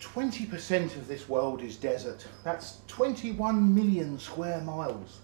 20% of this world is desert. That's 21 million square miles.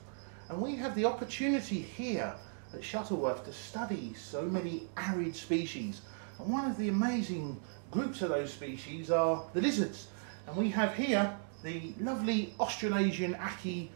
And we have the opportunity here at Shuttleworth to study so many arid species. And one of the amazing groups of those species are the lizards. And we have here the lovely Australasian Ackie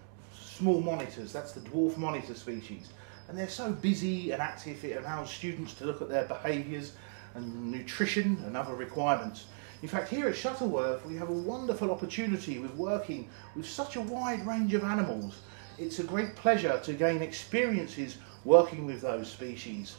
small monitors. That's the dwarf monitor species. And they're so busy and active, it allows students to look at their behaviours and nutrition and other requirements. In fact, here at Shuttleworth, we have a wonderful opportunity with working with such a wide range of animals. It's a great pleasure to gain experiences working with those species.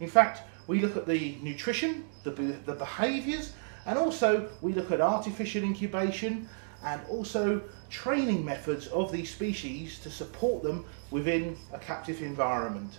In fact, we look at the nutrition, the, the behaviours, and also we look at artificial incubation and also training methods of these species to support them within a captive environment.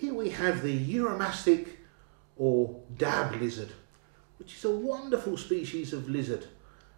Here we have the Uromastyx or dab lizard, which is a wonderful species of lizard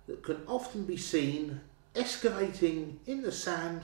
that can often be seen excavating in the sand,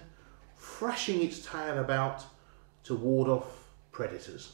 thrashing its tail about to ward off predators.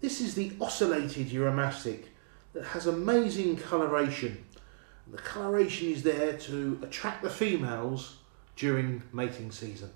This is the ocellated Uromastyx that has amazing coloration. The coloration is there to attract the females during mating season.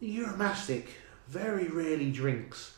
The Uromastyx very rarely drinks.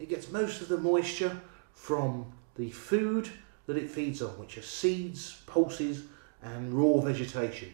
It gets most of the moisture from the food that it feeds on, which are seeds, pulses and raw vegetation.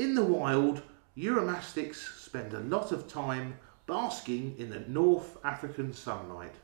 In the wild, Uromastyx spend a lot of time basking in the North African sunlight.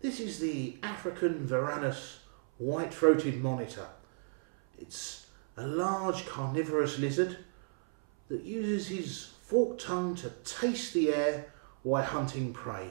This is the African Varanus white-throated monitor. It's a large carnivorous lizard that uses his forked tongue to taste the air while hunting prey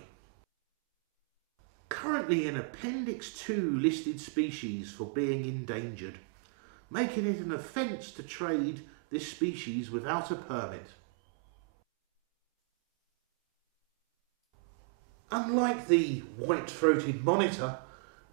currently an Appendix 2 listed species for being endangered, making it an offence to trade this species without a permit. Unlike the white-throated monitor,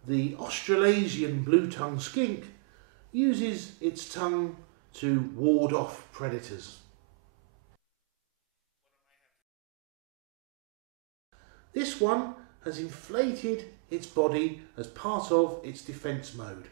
the Australasian blue-tongued skink uses its tongue to ward off predators. This one has inflated its body as part of its defence mode.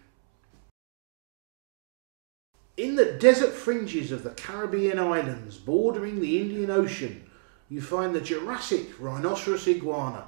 In the desert fringes of the Caribbean islands bordering the Indian Ocean, you find the Jurassic rhinoceros iguana.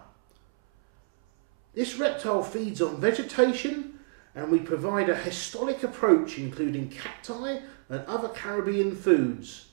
This reptile feeds on vegetation and we provide a histolic approach including cacti and other Caribbean foods.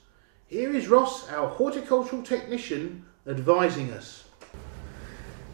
Here is Ross, our horticultural technician, advising us.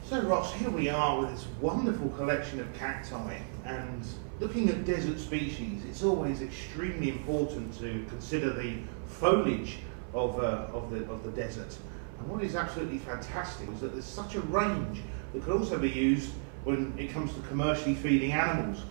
So Ross, here we are with this wonderful collection of cacti and looking at desert species, it's always extremely important to consider the foliage of, uh, of, the, of the desert. And what is absolutely fantastic is that there's such a range that could also be used when it comes to commercially feeding animals.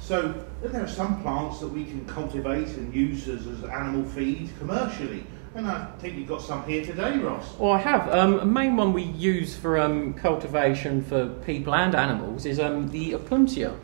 So there are some plants that we can cultivate and use as, as animal feed commercially. And I think you've got some here today, Ross. Well, I have. Um, a main one we use for um, cultivation for people and animals is um, the opuntia.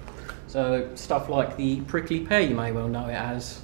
So stuff like the prickly pear, you may well know it as.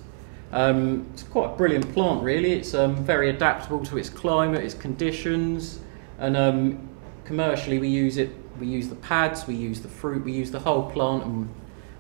Um, it's quite a brilliant plant, really. It's um, very adaptable to its climate, its conditions, and um, commercially we use it. We use the pads, we use the fruit, we use the whole plant, and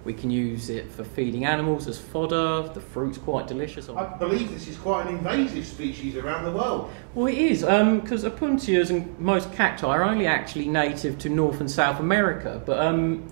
we can use it for feeding animals as fodder. The fruit's quite delicious. I believe this is quite an invasive species around the world. Well, it is, because um, opuntias and most cacti are only actually native to North and South America. But um,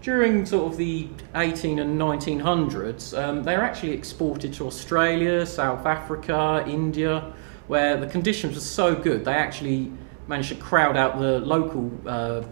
during sort of the 18 and 1900s, um, they were actually exported to Australia, South Africa, India, where the conditions were so good they actually managed to crowd out the local uh,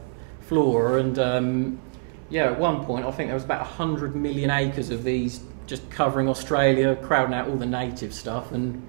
flora and um, yeah, at one point, I think there was about 100 million acres of these just covering Australia, crowding out all the native stuff, and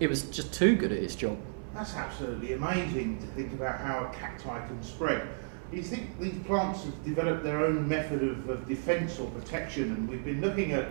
it, was just too good at its job. That's absolutely amazing to think about how a cacti can spread. Do you think these plants have developed their own method of, of defence or protection, and we've been looking at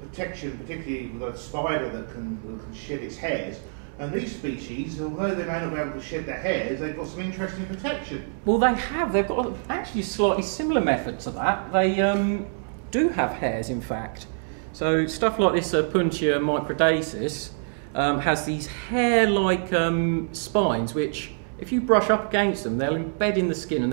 protection, particularly with a spider that can, that can shed its hairs. And these species, although they may not be able to shed their hairs, they've got some interesting protection. Well, they have. They've got actually a slightly similar method to that. They um, do have hairs, in fact. So stuff like this uh, Opuntia microdasys um, has these hair-like um, spines, which, if you brush up against them, they'll embed in the skin, and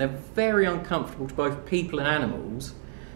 they're very uncomfortable to both people and animals.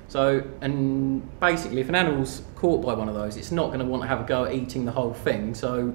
So, and basically, if an animal's caught by one of those, it's not going to want to have a go at eating the whole thing. So,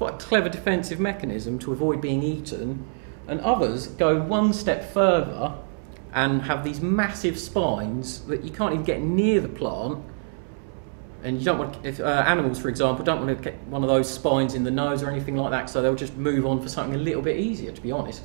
quite a clever defensive mechanism to avoid being eaten. And others go one step further and have these massive spines that you can't even get near the plant. And you don't want, if uh, animals, for example, don't want to get one of those spines in the nose or anything like that, so they'll just move on for something a little bit easier, to be honest.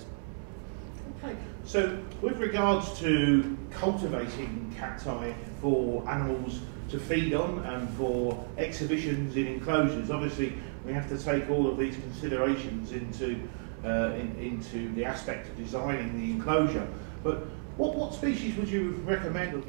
Okay, so with regards to cultivating cacti for animals to feed on and for exhibitions in enclosures, obviously we have to take all of these considerations into uh, in, into the aspect of designing the enclosure. But what, what species would you recommend?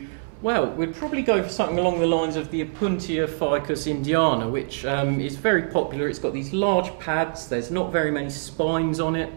Well, we'd probably go for something along the lines of the Opuntia ficus-indica, which um, is very popular. It's got these large pads, there's not very many spines on it.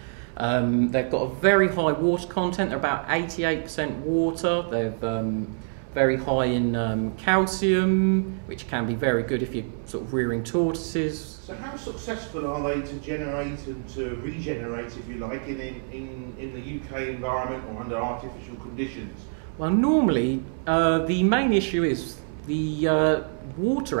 Um, they've got a very high water content, they're about 88% water. They've um, very high in um, calcium, which can be very good if you're sort of rearing tortoises. So how successful are they to generate and to regenerate, if you like, in, in, in the UK environment or under artificial conditions? Well, normally uh, the main issue is the uh, water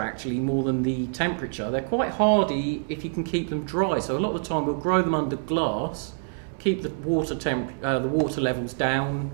actually more than the temperature. They're quite hardy if you can keep them dry. So a lot of the time we'll grow them under glass, keep the water temp uh, the water levels down,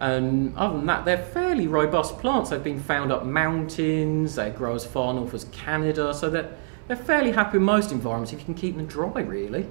and other than that, they're fairly robust plants. They've been found up mountains, they grow as far north as Canada, so they're, they're fairly happy in most environments if you can keep them dry, really.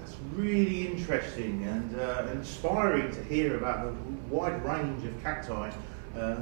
That's really interesting and uh, inspiring to hear about the wide range of cacti uh,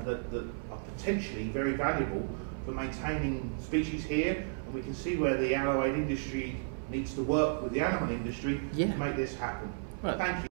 that, that are potentially very valuable for maintaining species here. And we can see where the aloe industry needs to work with the animal industry yeah. to make this happen. Right. Thank you.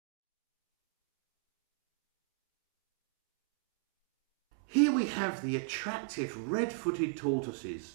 Here we have the attractive red-footed tortoises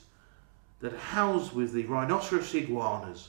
that house with the rhinoceros iguanas.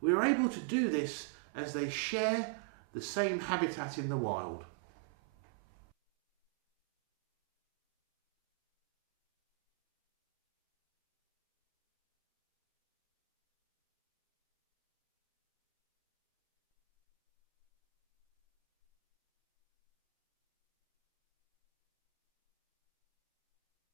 We are able to do this as they share the same habitat in the wild.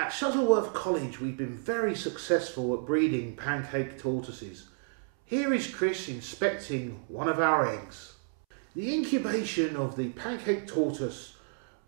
At Shuttleworth College, we've been very successful at breeding pancake tortoises. Here is Chris inspecting one of our eggs. The incubation of the pancake tortoise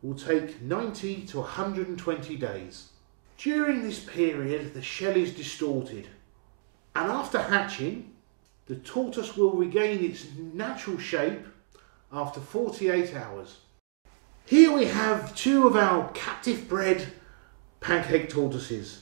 will take 90 to 120 days. During this period, the shell is distorted, and after hatching, the tortoise will regain its natural shape after 48 hours. Here we have two of our captive bred pancake tortoises,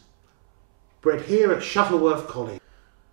bred here at Shuttleworth College.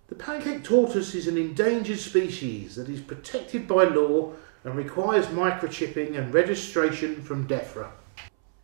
The pancake tortoise is an endangered species that is protected by law and requires microchipping and registration from DEFRA.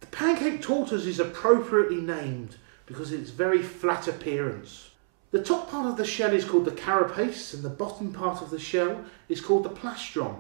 The pancake tortoise is appropriately named because of its very flat appearance. The top part of the shell is called the carapace and the bottom part of the shell is called the plastron.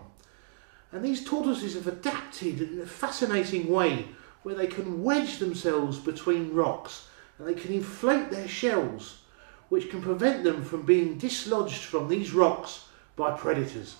And these tortoises have adapted in a fascinating way where they can wedge themselves between rocks and they can inflate their shells, which can prevent them from being dislodged from these rocks by predators.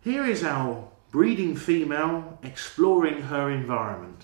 Here is our breeding female exploring her environment.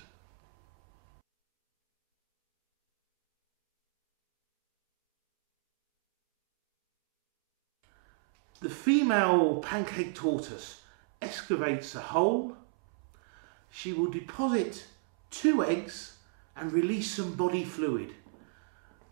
The female pancake tortoise excavates a hole. She will deposit two eggs and release some body fluid.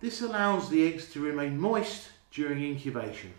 This allows the eggs to remain moist during incubation.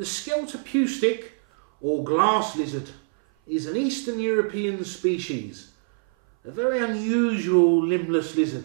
The Sheltopusik, or glass lizard, is an Eastern European species, a very unusual limbless lizard.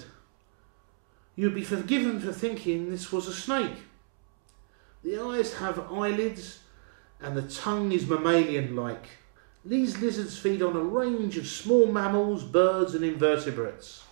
You'd be forgiven for thinking this was a snake. The eyes have eyelids and the tongue is mammalian-like. These lizards feed on a range of small mammals, birds and invertebrates.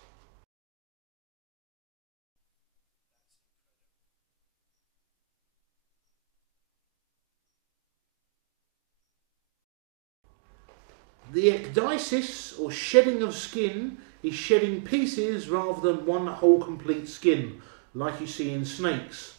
The ecdysis, or shedding of skin, is shedding pieces rather than one whole complete skin, like you see in snakes,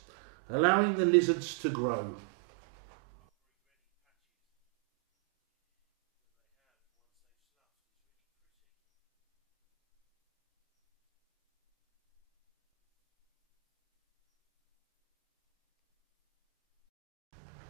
allowing the lizards to grow.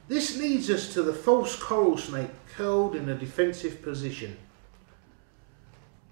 This leads us to the false coral snake curled in a defensive position.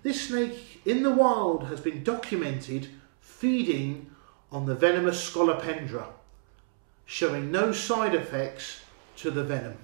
This snake in the wild has been documented feeding on the venomous Scolopendra, showing no side effects to the venom.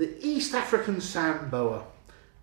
The East African sand boa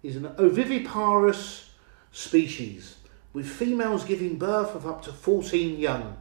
is an ovoviviparous species with females giving birth of up to 14 young.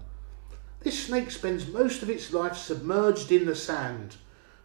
This snake spends most of its life submerged in the sand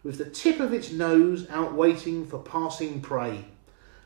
with the tip of its nose out waiting for passing prey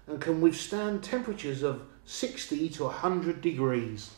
and can withstand temperatures of 60 to 100 degrees.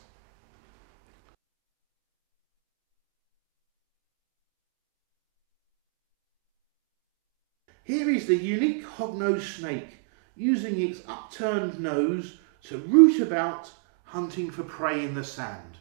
Here is the unique hognose snake using its upturned nose to root about hunting for prey in the sand.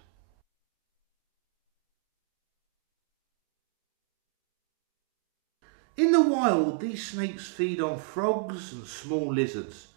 In the wild, these snakes feed on frogs and small lizards.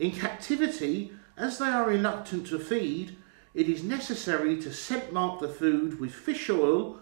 In captivity, as they are reluctant to feed, it is necessary to scent mark the food with fish oil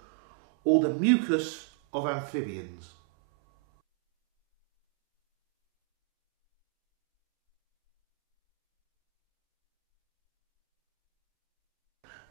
or the mucus of amphibians.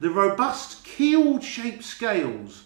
The robust keeled-shaped scales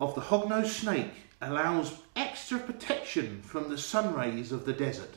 of the hognose snake allows extra protection from the sun rays of the desert.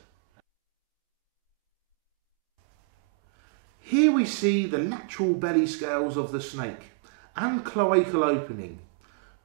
Here we see the natural belly scales of the snake and cloacal opening.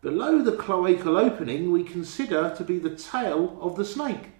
Below the cloacal opening we consider to be the tail of the snake.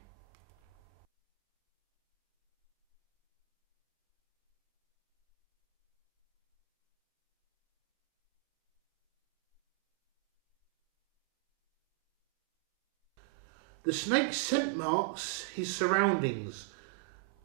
The snake scent marks his surroundings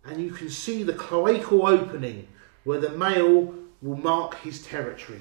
and you can see the cloacal opening where the male will mark his territory.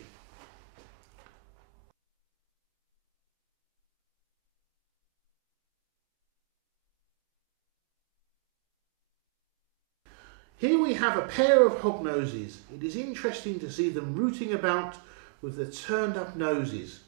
Here we have a pair of hognoses. It is interesting to see them rooting about with the turned up noses.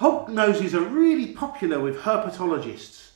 Hognoses are really popular with herpetologists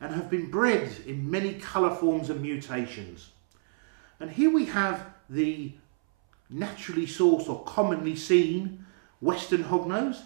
and have been bred in many colour forms and mutations. And here we have the naturally sourced or commonly seen western hognose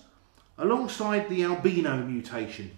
alongside the albino mutation.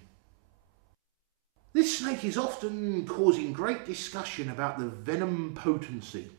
This snake is often causing great discussion about the venom potency.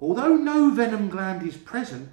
Although no venom gland is present,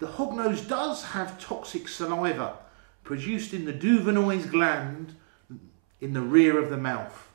the hognose does have toxic saliva produced in the Duvernoy's gland in the rear of the mouth.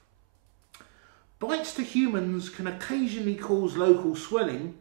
Bites to humans can occasionally cause local swelling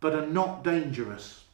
but are not dangerous.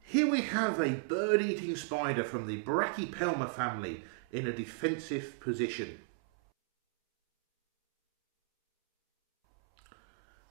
Here we have a bird-eating spider from the Brachypelma family in a defensive position.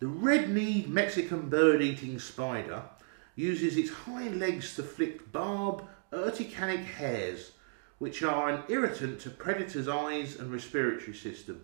The red-kneed Mexican bird-eating spider uses its hind legs to flick barb, urticating hairs, which are an irritant to predators' eyes and respiratory system.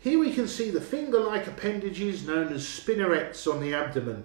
Here we can see the finger-like appendages known as spinnerets on the abdomen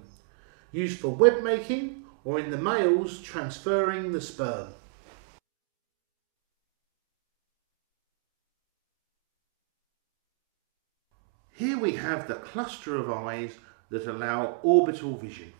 used for web making or in the males transferring the sperm. Here we have the cluster of eyes that allow orbital vision.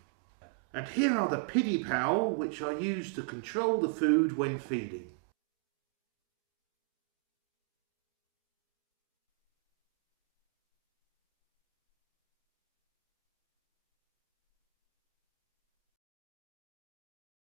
And here are the pedipalps which are used to control the food when feeding.